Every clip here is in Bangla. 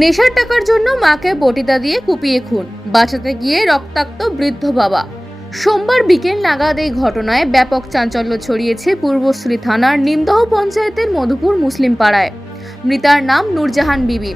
নেশার টাকার জন্য মাকে বটিতা দিয়ে কুপিয়ে খুন। বাঁচাতে গিয়ে রক্তাক্ত বৃদ্ধ বাবা। সোমবার বিকেল নাগাদ এই ঘটনায় ব্যাপক চাঞ্চল্য ছড়িয়েছে পূর্বশ্রী থানার নিমদহ পঞ্চায়েতের মধুপুর মুসলিম পাড়ায়। মৃতার নাম নূরজাহান বিবি।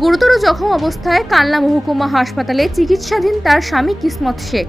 গুরুতর জখম অবস্থায় কানলা মহকুমা হাসপাতালে চিকিৎসাধীন তার স্বামী কিসমত শেখ।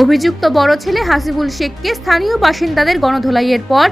অভিযুক্ত বড় ছেলে হাসিবুল শেখকে স্থানীয় বাসিন্দাদের গণধোলাইয়ের পর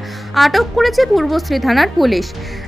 আটক করেছে পূর্বশ্রী থানার পুলিশ।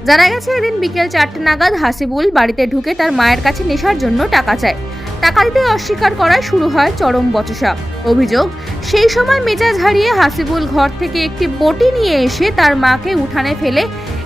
জানা গেছে, এদিন বিকেল চারটে নাগাদ হাসিবুল বাড়িতে ঢুকে তার মায়ের কাছে নেশার জন্য টাকা চায়। টাকা দিতে অস্বীকার করায় শুরু হয় চরম বচসা। অভিযোগ, সেই সময় মেজাজ হারিয়ে হাসিবুল ঘর থেকে একটি বটি নিয়ে এসে তার মাকে উঠানে ফেলে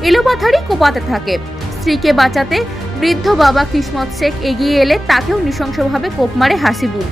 এলোপাথারি কোপাতে থাকে। স্ত্রীকে বাঁচাতে বৃদ্ধ বাবা কিসমত শেখ এগিয়ে এলে তাকেও নৃশংসভাবে কোপ মারে হাসিবুল।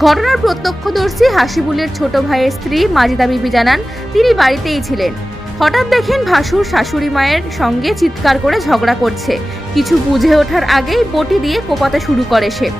ঘটনার প্রত্যক্ষদর্শী হাসিবুলের ছোট ভাইয়ের স্ত্রী মাজিদা বিবি জানান, তিনি বাড়িতেই ছিলেন। হঠাৎ দেখেন ভাসুর শাশুড়ি মায়ের সঙ্গে চিৎকার করে ঝগড়া করছে। কিছু বুঝে ওঠার আগেই বটি দিয়ে কোপাতে শুরু করে সে।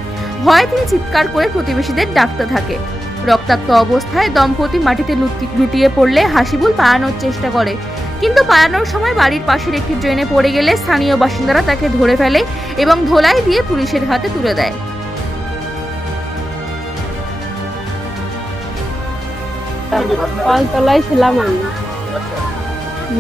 ভয়ে তিনি চিৎকার করে প্রতিবেশীদের ডাকতে থাকে। রক্তাক্ত অবস্থায় দম্পতি মাটিতে লুটি- লুটিয়ে পড়লে হাসিবুল পালানোর চেষ্টা করে। কিন্তু পালানোর সময় বাড়ির পাশের একটি ড্রেনে পড়ে গেলে স্থানীয় বাসিন্দারা তাকে ধরে ফেলে এবং ধোলাই দিয়ে পুলিশের হাতে তুলে দেয়। কলতলায় ছিলাম আমি।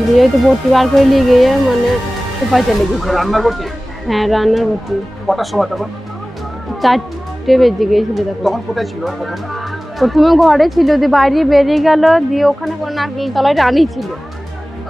দিয়ে তো ভর্তি বার করে নিয়ে গিয়ে মানে কোপায় চলে গেছে। রান্নার হ্যাঁ রান্নার ভর্তি কটার সময় তখন? চারটে বেজে গিয়েছিল তখন। তখন কোথায় ছিল প্রথমে? ঘরে ছিল দিয়ে বাইরে বেরিয়ে গেল দিয়ে ওখানে কোনো নারকেল তলায় রানী ছিল।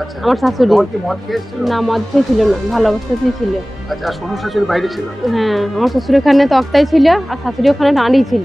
আচ্ছা। আমার শাশুড়ি। কি মদ খেয়েছিল না না ভালো অবস্থাতেই ছিল। আচ্ছা হ্যাঁ আমার শ্বশুর এখানে তক্তায় ছিল আর শাশুড়ি ওখানে রানী ছিল।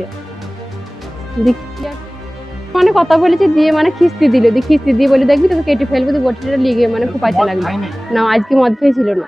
মানে কথা বলেছে দিয়ে মানে খিস্তি দিল দিয়ে খিস্তি দিয়ে বলে দেখবি তোকে কেটে ফেলব দিয়ে বটিটা লিগে মানে খুপাইতে মদ লাগল। না আজকে মদ খেয়েছিল না।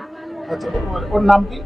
আচ্ছা ওর- নাম কি?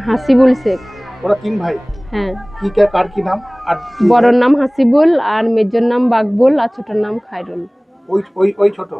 হাসিবুল শেখ। ওরা তিন ভাই? হ্যাঁ। কি কে কার কি নাম? আর বড়র নাম হাসিবুল আর মেজর নাম বাকবুল আর ছোটর নাম খায়রুল। ওই ওই ওই ছোট?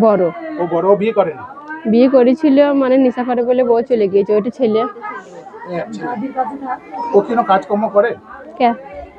বড়। ও বড় বিয়ে করেনি? বিয়ে করেছিল মানে নেশা করে বলে বউ চলে গিয়েছে ওইটা ছেলে। আচ্ছা। ও কোনো কাজকর্ম করে? কে?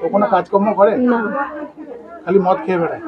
ও কোনো কাজকর্ম করে? না। খালি মদ খেয়ে বেড়ায়।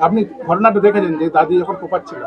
আপনি ঘটনাটা দেখেছেন যে দাদি যখন কোপাচ্ছিল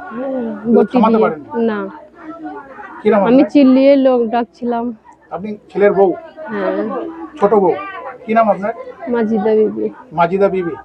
ছিল? থামাতে না। আমি চিল্লিয়ে লোক ডাকছিলাম। আপনি ছেলের বউ? হ্যাঁ। ছোট বউ। কি নাম আপনার? মাজিদা বিবি। মাজিদা বিবি।